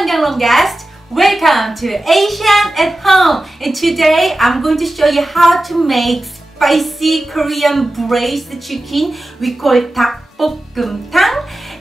Sangyang guest. Welcome to Asian at Home. And today I'm going to show you how to make spicy Korean braised chicken. We call it tang.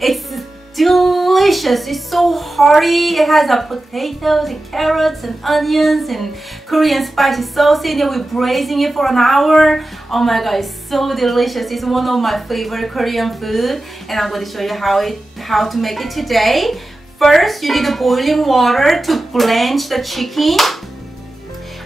It's delicious. It's so hearty. It has a potatoes and carrots and onions and Korean spicy sauce in it. We're braising it for an hour. Oh my god, it's so delicious. It's one of my favorite Korean food and I'm going to show you how it how to make it today. First, you need the boiling water to blanch the chicken.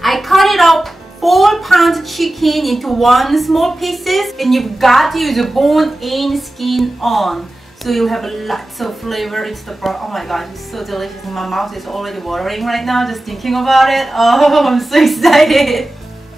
I cut it up 4 pound chicken into one small pieces and you've got to use the bone in skin on. So you have lots of flavor into the broth. Oh my god, it's so delicious. My mouth is already watering right now just thinking about it. Oh, I'm so excited.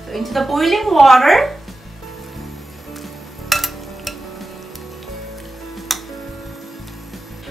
So into the boiling water.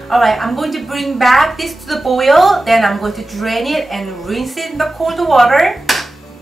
Alright, I'm going to bring back this to the boil. Then I'm going to drain it and rinse it in the cold water.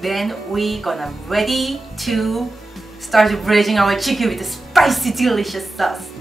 Then we gonna ready to start braising our chicken with the spicy delicious sauce.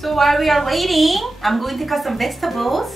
So while we are waiting, I'm going to cut some vegetables.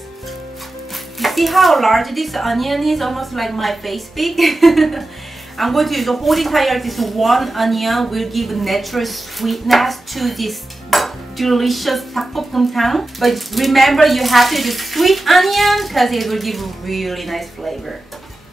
You see how large this onion is? Almost like my face big. I'm going to use the whole entire this one onion will give natural sweetness to this delicious tang. But remember you have to use sweet onion because it will give really nice flavor.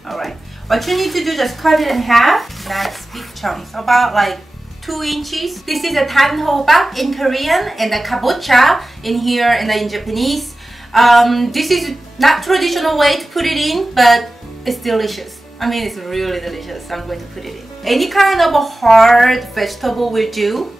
Alright. What you need to do just cut it in half. That's big chunks. About like 2 inches. This is a danhobak in Korean and the kabocha in here and in Japanese. Um, this is not traditional way to put it in, but it's delicious. I mean, it's really delicious. I'm going to put it in. Any kind of a hard vegetable will do.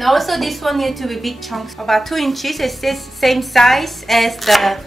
And also this one needs to be big chunks, about 2 inches. It's the same size as the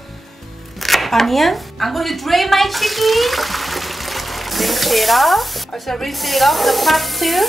onion. I'm going to drain my chicken rinse it off. Oh, also rinse it off the pot too.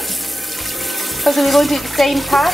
Because we're going to the same pot.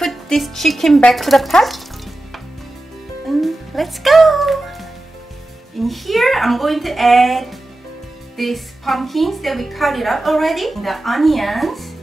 Put this chicken back to the pot. And let's go! In here, I'm going to add these pumpkins that we cut it up already. The onions.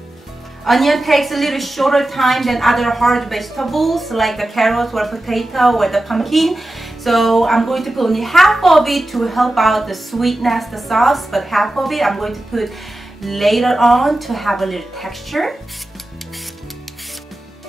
Onion takes a little shorter time than other hard vegetables like the carrots or potato or the pumpkin. So I'm going to put only half of it to help out the sweetness, the sauce, but half of it I'm going to put later on to have a little texture.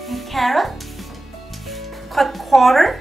And carrot, cut quarter.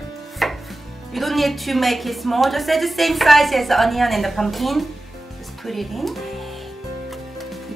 You don't need to make it small, just at the same size as the onion and the pumpkin. Just put it in.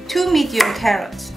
Two medium carrots.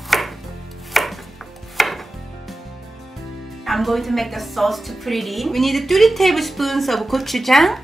I'm going to make the sauce to put it in. We need 3 tablespoons of gochujang,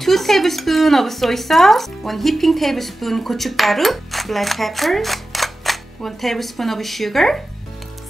2 tablespoons of soy sauce, 1 heaping tablespoon gochugaru, black peppers, 1 tablespoon of sugar,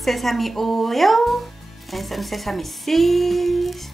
sesame oil, and some sesame seeds,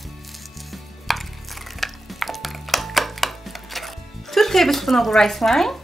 2 tablespoons of rice wine.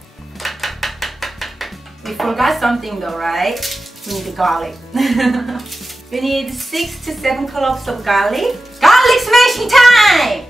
We forgot something though, right? We need the garlic. You need 6 to 7 cloves of garlic. Garlic smashing time!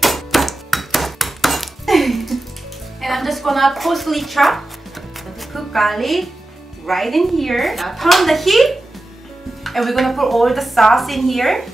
and I'm just gonna coarsely chop the cooked garlic right in here. Now turn the heat and we're gonna put all the sauce in here.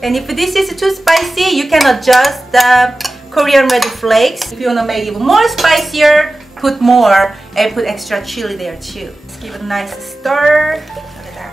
And if this is too spicy, you can adjust the Korean red flakes. If you wanna make it more spicier, put more and put extra chili there too. Let's give it a nice stir.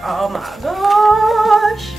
Oh my gosh.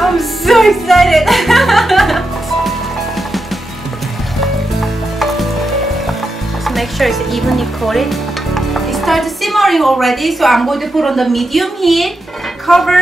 I'm so excited. Just make sure it's evenly coated. It started simmering already, so I'm going to put on the medium heat, cover,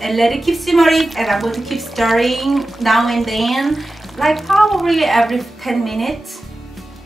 and let it keep simmering. And I'm going to keep stirring now and then, like probably every 10 minutes.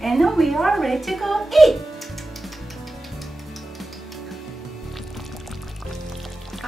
And now we are ready to go eat.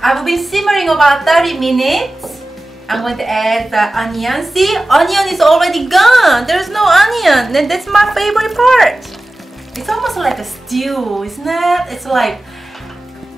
I've been simmering about 30 minutes. I'm going to add the onion. See, onion is already gone. There's no onion. And that's my favorite part. It's almost like a stew, isn't it? It's like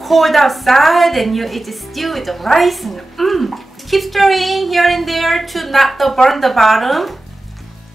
cold outside and you eat a stew with the rice. And, mm. Keep stirring here and there to not to burn the bottom.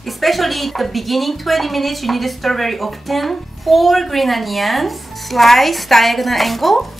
Especially the beginning 20 minutes, you need to stir very often. Four green onions, slice diagonal angle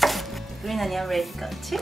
green onion ready to go too.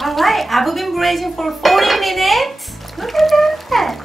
Alright, I've been braising for 40 minutes. Look at that.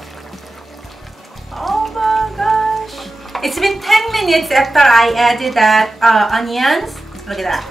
Oh my gosh. It's been 10 minutes after I added that uh, onions. Look at that.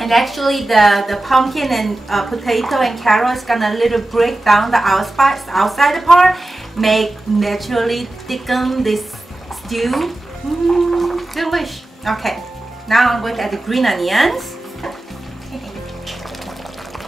And actually the, the pumpkin and uh, potato and carrots gonna little break down the outside, outside part, make naturally thicken this stew. Mm, delish. Okay, now I'm going to add the green onions.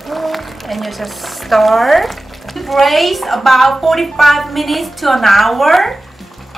And you just stir. Braise about 45 minutes to an hour.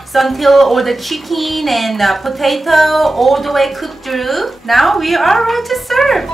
So until all the chicken and the potato all the way cooked through. Now we are ready to serve.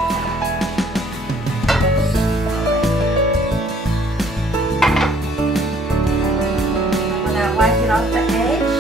Gonna wipe it off the edge.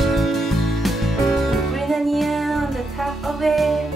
Green onion on the top of it.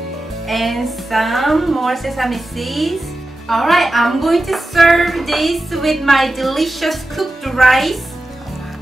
And some more sesame seeds. Alright, I'm going to serve this with my delicious cooked rice. Oh my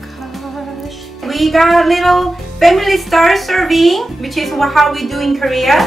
gosh. We got a little family star serving, which is how we do in Korea.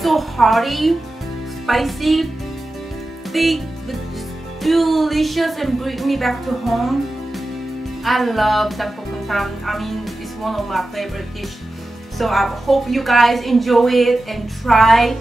So hearty, spicy, thick, delicious and bring me back to home. I love dakbokeum. I mean, it's one of my favorite dishes. So I hope you guys enjoy it and try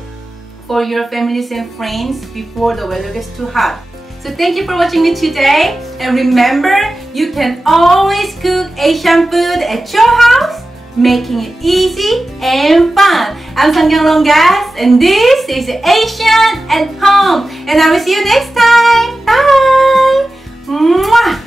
for your families and friends before the weather gets too hot. So thank you for watching me today. And remember, you can always cook Asian food at your house, making it easy and fun. I'm Seonkyoung Longest, and this is Asian at Home. And I will see you next time. Bye! Mwah!